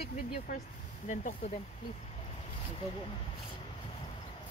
take video first, then talk to them, please.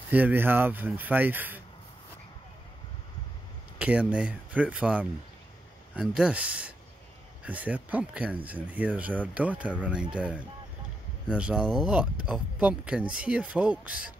Here we have in Fife, Cairnie Fruit Farm. And this is their pumpkins. And here's our daughter running down. There's a lot of pumpkins here, folks.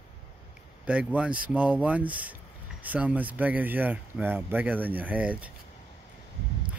Big ones, small ones. Some as big as your, well, bigger than your head.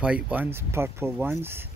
White ones, purple ones,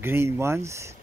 green ones.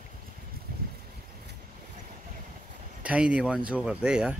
Tiny ones over there.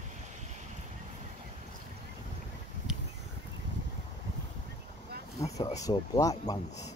I thought I saw black ones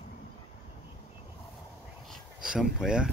somewhere.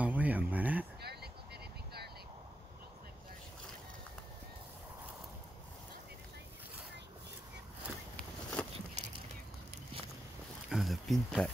Oh, wait a minute. Oh, they've been picked.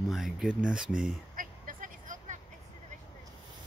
My goodness me.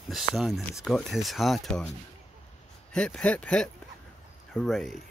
The sun has got his hat on. Hip, hip, hip. Hooray.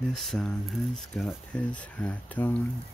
The sun has got his hat on.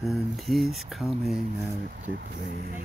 And he's coming out to play.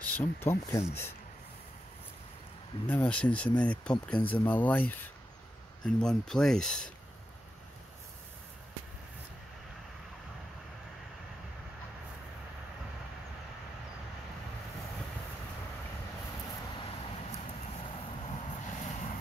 Some pumpkins. Never seen so many pumpkins in my life in one place.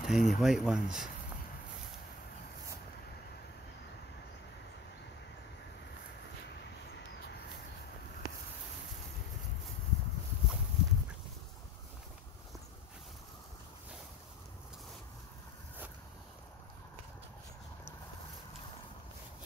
Tiny white ones.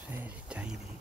Very tiny.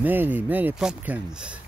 Many, many pumpkins.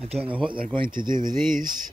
I don't know what they're going to do with these.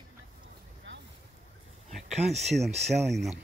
Can't see them selling them.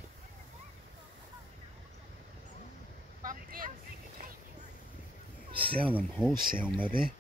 Sell them wholesale maybe.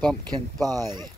Pumpkin. Pura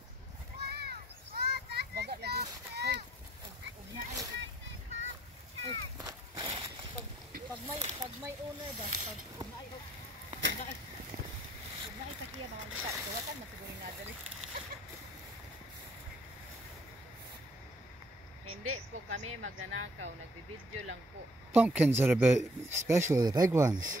Pumpkins are about, especially the big ones.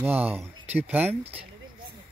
Wow, two pound,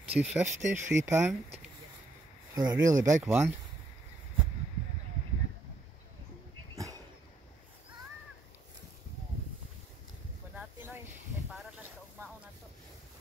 two fifty, three pound for a really big one.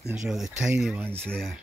There's all the tiny ones there.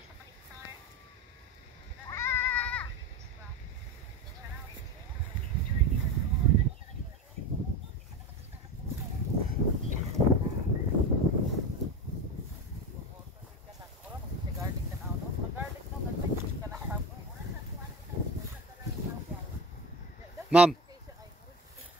Mum,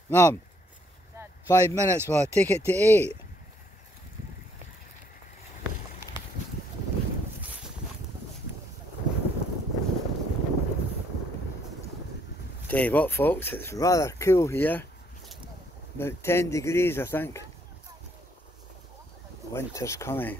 Mum, five minutes will I take it to eight? Tell you what folks, it's rather cool here. About 10 degrees I think. Winter's coming.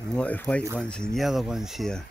A lot of white ones and yellow ones here.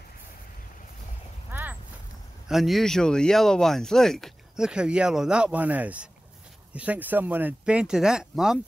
Unusual, the yellow ones. Look, look how yellow that one is. You think someone had painted it, Mum?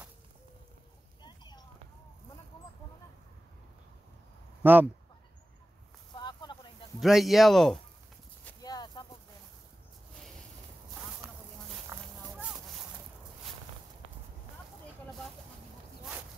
Ha.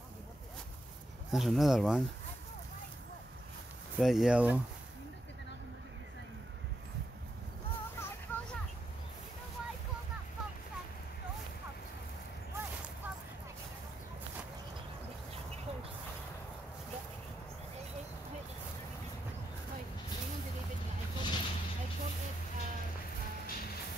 Magibuti ah. There's another one. Bright yellow.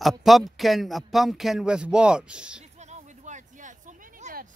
A pumpkin, a pumpkin with warts. This one, oh, with words, yeah. So many, Dad.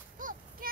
You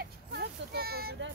have to talk also, Dad.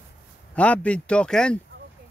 I've been talking. Oh, okay.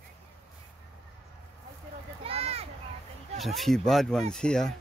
Ay, si Roger, salamat sa ating There's a few bad ones here.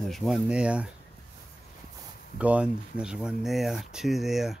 There's one there. Gone. There's one there. Two there.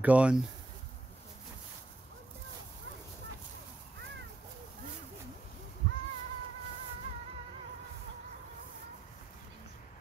Gone.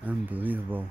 Unbelievable.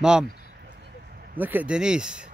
Mom, look at Denise.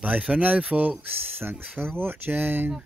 Bye for now, folks. Thanks for watching.